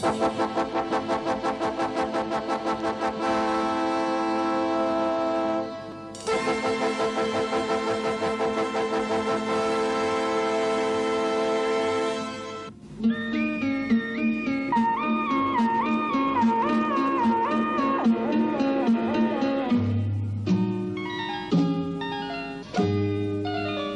ハハハハ!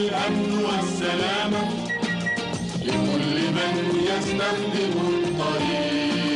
الأمن والسلامة لكل من يستخدم الطريق.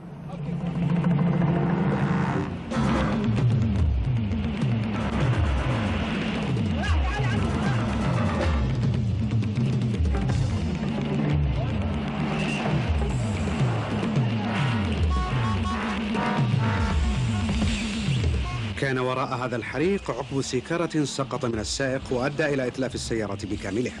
كان وراء هذا الحريق عقب سيكارة سقط من السائق وأدى إلى إتلاف السيارة بكاملها.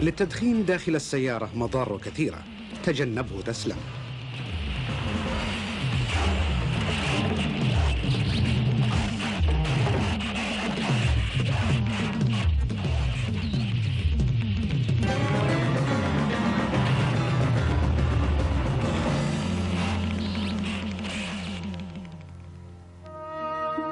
للتدخين داخل السيارة مضار كثيرة. تجنبه تسلم.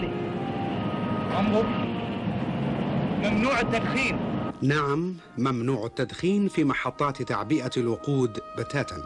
علي انظر ممنوع التدخين. نعم ممنوع التدخين في محطات تعبئة الوقود بتاتا.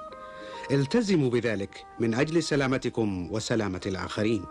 التزموا بذلك من أجل سلامتكم وسلامة الآخرين.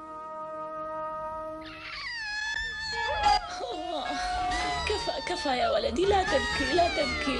كفى كفى يا ولدي. لا تبكي لا تبكي.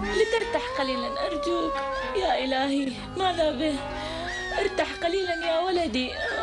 لترتاح قليلا أرجوك. يا إلهي ماذا به؟ ارتاح قليلا يا ولدي. آه.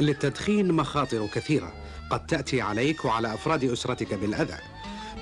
للتدخين مخاطر كثيرة. قد تأتي عليك وعلى أفراد أسرتك بالأذى.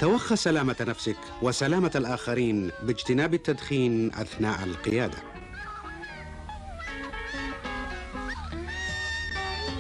توخى سلامة نفسك وسلامة الآخرين باجتناب التدخين أثناء القيادة.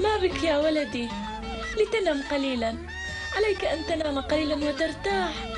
ما بك يا ولدي؟ لتنم قليلا. عليك أن تنام قليلا وترتاح.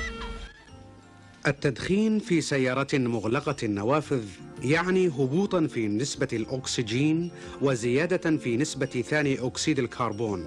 التدخين في سيارة مغلقة النوافذ يعني هبوطا في نسبة الأكسجين وزيادة في نسبة ثاني أكسيد الكربون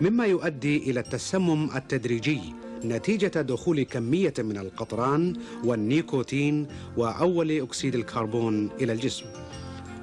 مما يؤدي إلى التسمم التدريجي نتيجة دخول كمية من القطران والنيكوتين وأول أكسيد الكربون إلى الجسم.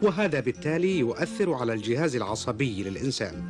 وهذا بالتالي يؤثر على الجهاز العصبي للإنسان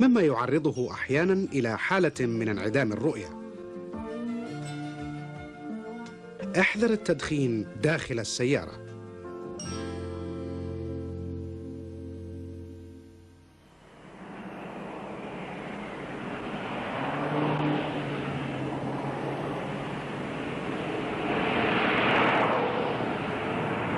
مما يعرضه أحيانا إلى حالة من انعدام الرؤية. أحذر التدخين داخل السيارة.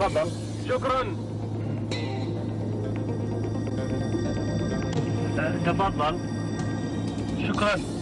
تفضل. شكرا. تفضل. شكرا.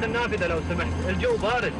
فتح النافذة لو سمحت. الجو بارد.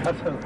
حسن.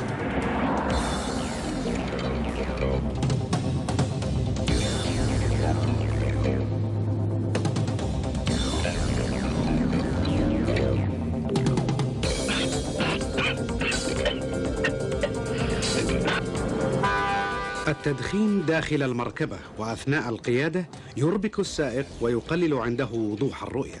التدخين داخل المركبة وأثناء القيادة يربك السائق ويقلل عنده وضوح الرؤية.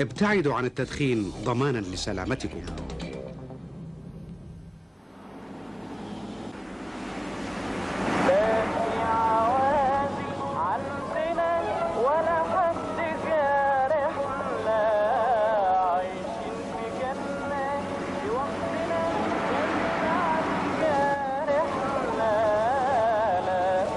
ابتعدوا عن التدخين ضمانا لسلامتكم.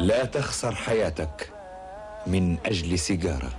لا تخسر حياتك من أجل سيجارة.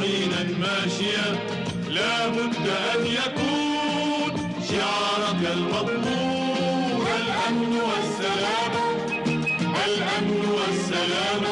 يقينا ماشيا لا بد أن يكون شعارك المطلوب الأمن والسلام الأمن والسلام.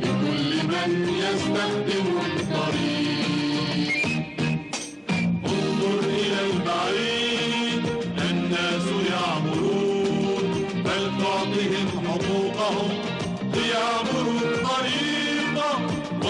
لكل من يستخدمه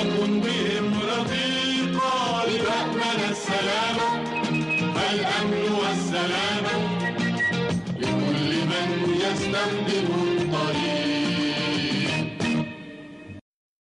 When we